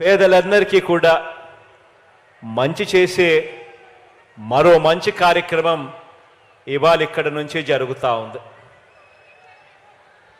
పేదలందరికీ కూడా మంచి చేసే మరో మంచి కార్యక్రమం ఇవాళ ఇక్కడ నుంచి జరుగుతూ ఉంది.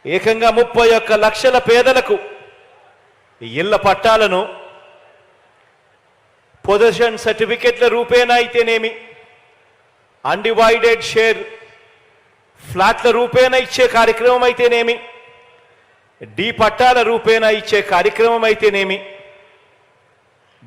ఏకంగా ముప్పై ఒక్క లక్షల పేదలకు ఇళ్ళ పట్టాలను పొజిషన్ సర్టిఫికెట్ల రూపేణా అయితేనేమి అన్డివైడెడ్ షేర్ ఫ్లాట్ల రూపేణా ఇచ్చే కార్యక్రమం అయితేనేమి డి పట్టాల రూపేణా ఇచ్చే కార్యక్రమం అయితేనేమి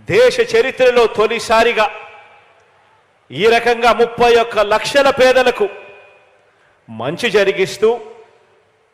దేశ చరిత్రలో తొలిసారిగా ఈ రకంగా ముప్పై ఒక్క లక్షల పేదలకు మంచి జరిగిస్తూ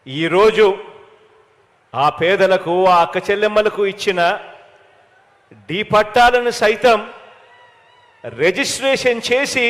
ఈరోజు ఆ పేదలకు ఆ అక్క చెల్లెమ్మలకు ఇచ్చిన డి పట్టాలను సైతం రిజిస్ట్రేషన్ చేసి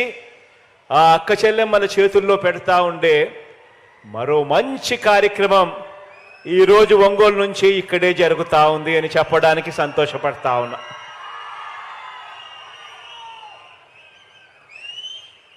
ఆ అక్క చెల్లెమ్మల చేతుల్లో పెడతా ఉండే మరో మంచి కార్యక్రమం ఈరోజు ఒంగోలు నుంచి ఇక్కడే జరుగుతూ ఉంది అని చెప్పడానికి సంతోషపడతా ఉన్నా.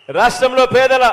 రాష్ట్రంలో పేదల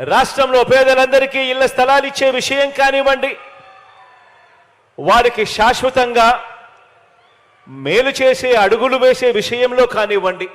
రాష్ట్రంలో పేదలందరికీ ఇళ్ళ స్థలాలు ఇచ్చే విషయం కానివ్వండి వారికి శాశ్వతంగా మేలు చేసే అడుగులు వేసే విషయంలో కానివ్వండి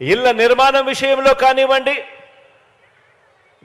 ఇళ్ళ నిర్మాణం విషయంలో కానివ్వండి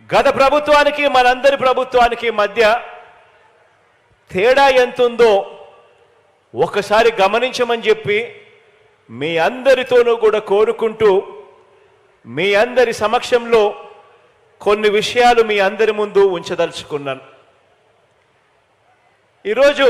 గత ప్రభుత్వానికి మనందరి ప్రభుత్వానికి మధ్య తేడా ఎంతుందో ఒకసారి గమనించమని చెప్పి మీ అందరితోనూ కూడా కోరుకుంటూ మీ అందరి సమక్షంలో కొన్ని విషయాలు మీ అందరి ముందు ఉంచదలుచుకున్నాను. ఈరోజు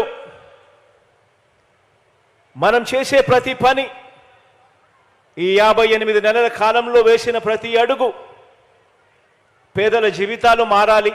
మనం చేసే ప్రతి పని ఈ యాభై ఎనిమిది నెలల కాలంలో వేసిన ప్రతి అడుగు పేదల జీవితాలు మారాలి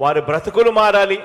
వారి బ్రతుకులు మారాలి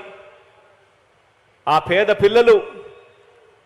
ఆ పేద పిల్లలు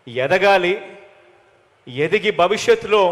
ఎదగాలి ఎదిగి భవిష్యత్తులో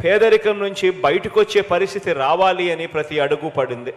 పేదరికం నుంచి బయటకు వచ్చే పరిస్థితి రావాలి అని ప్రతి అడుగు పడింది.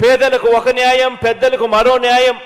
పేదలకు ఒక న్యాయం పెద్దలకు మరో న్యాయం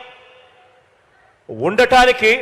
ఉండటానికి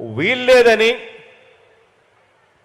వీల్లేదని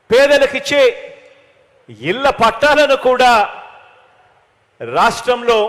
పేదలకిచ్చే ఇళ్ళ పట్టాలను కూడా రాష్ట్రంలో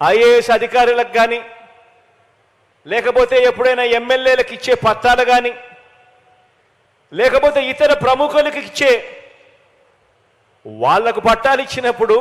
ఐఏఎస్ అధికారులకు కానీ లేకపోతే ఎప్పుడైనా ఎమ్మెల్యేలకు ఇచ్చే పట్టాలు కానీ లేకపోతే ఇతర ప్రముఖులకు ఇచ్చే వాళ్ళకు పట్టాలు ఇచ్చినప్పుడు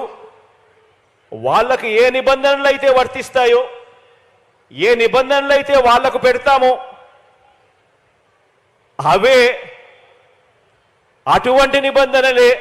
వాళ్ళకు ఏ నిబంధనలు అయితే వర్తిస్తాయో ఏ నిబంధనలు అయితే వాళ్ళకు పెడతామో అవే అటువంటి నిబంధనలే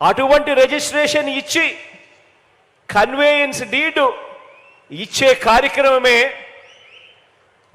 అటువంటి రిజిస్ట్రేషన్ ఇచ్చి కన్వేయన్స్ డీడ్ ఇచ్చే కార్యక్రమమే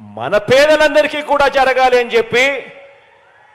మన పేదలందరికీ కూడా జరగాలి అని చెప్పి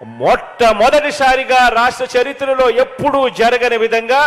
మొట్టమొదటిసారిగా రాష్ట్ర చరిత్రలో ఎప్పుడూ జరగని విధంగా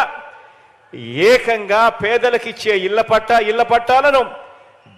ఏకంగా పేదలకిచ్చే ఇళ్ళ పట్టా ఇళ్ళ పట్టాలను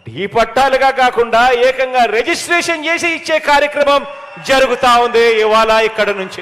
ఢీ పట్టాలుగా కాకుండా ఏకంగా రిజిస్ట్రేషన్ చేసి ఇచ్చే కార్యక్రమం జరుగుతూ ఉంది ఇవాళ ఇక్కడ నుంచి.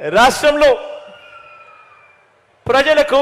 రాష్ట్రంలో ప్రజలకు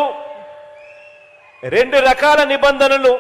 రెండు రకాల నిబంధనలు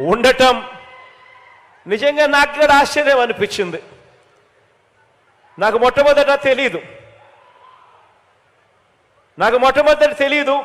ఉండటం నిజంగా నాకు కూడా ఆశ్చర్యం అనిపించింది. నాకు మొట్టమొదట తెలీదు. నాకు మొట్టమొదటి తెలియదు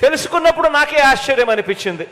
తెలుసుకున్నప్పుడు నాకే ఆశ్చర్యం అనిపించింది.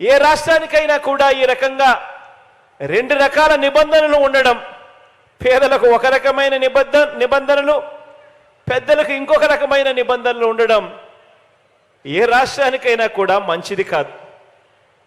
ఏ రాష్ట్రానికైనా కూడా ఈ రకంగా రెండు రకాల నిబంధనలు ఉండడం పేదలకు ఒక రకమైన నిబంధ నిబంధనలు పెద్దలకు ఇంకొక రకమైన నిబంధనలు ఉండడం ఏ రాష్ట్రానికైనా కూడా మంచిది కాదు.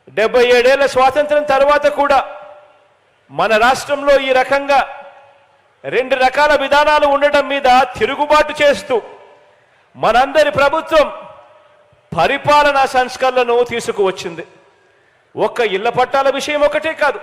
డెబ్బై ఏడేళ్ళ స్వాతంత్రం తర్వాత కూడా మన రాష్ట్రంలో ఈ రకంగా రెండు రకాల విధానాలు ఉండటం మీద తిరుగుబాటు చేస్తూ మనందరి ప్రభుత్వం పరిపాలనా సంస్కరణను తీసుకువచ్చింది. ఒక్క ఇళ్ళ పట్టాల విషయం ఒకటే కాదు.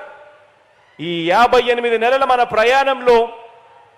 ఈ యాభై ఎనిమిది నెలల మన ప్రయాణంలో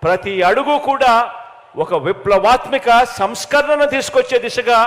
ప్రతి అడుగు కూడా ఒక విప్లవాత్మిక సంస్కరణను తీసుకొచ్చే దిశగా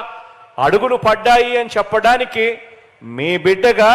అడుగులు పడ్డాయి అని చెప్పడానికి మీ బిడ్డగా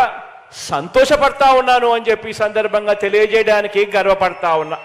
సంతోషపడతా ఉన్నాను అని చెప్పి సందర్భంగా తెలియజేయడానికి గర్వపడతా ఉన్నా.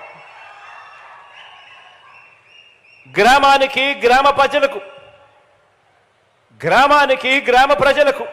గ్రామానికి గ్రామ ప్రజలకు గ్రామానికి గ్రామ ప్రజలకు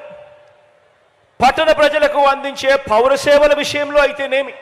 పట్టణ ప్రజలకు అందించే పౌర సేవల విషయంలో అయితేనేమి?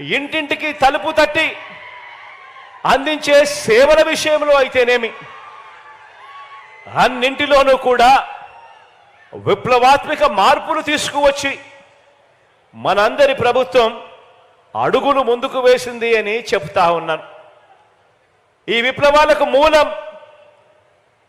ఇంటింటికి తలుపు తట్టి అందించే సేవల విషయంలో అయితేనేమి? అన్నింటిలోనూ కూడా విప్లవాత్మక మార్పులు తీసుకువచ్చి మనందరి ప్రభుత్వం అడుగులు ముందుకు వేసింది అని చెప్తా ఉన్నాను. ఈ విప్లవాలకు మూలం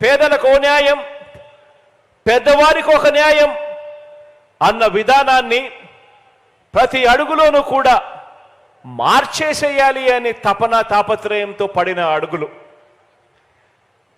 పేదలకు ఓ న్యాయం పెద్దవారికి ఒక న్యాయం అన్న విధానాన్ని ప్రతి అడుగులోనూ కూడా మార్చేసేయాలి అని తపన తాపత్రయంతో పడిన అడుగులు.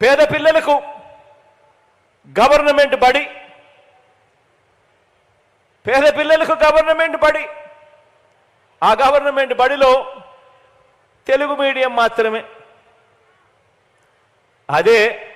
పేద పిల్లలకు గవర్నమెంట్ బడి. పేద పిల్లలకు గవర్నమెంట్ బడి. ఆ గవర్నమెంట్ బడిలో తెలుగు మీడియం మాత్రమే. అదే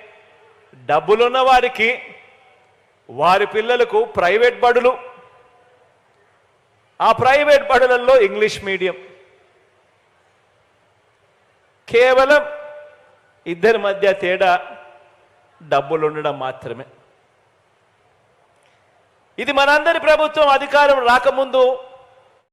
డబ్బులున్న వారికి వారి పిల్లలకు ప్రైవేట్ బడులు. ఆ ప్రైవేట్ బడులలో ఇంగ్లీష్ మీడియం. కేవలం ఇద్దరి మధ్య తేడా డబ్బులు ఉండడం మాత్రమే. ఇది మనందరి ప్రభుత్వం అధికారం రాకముందు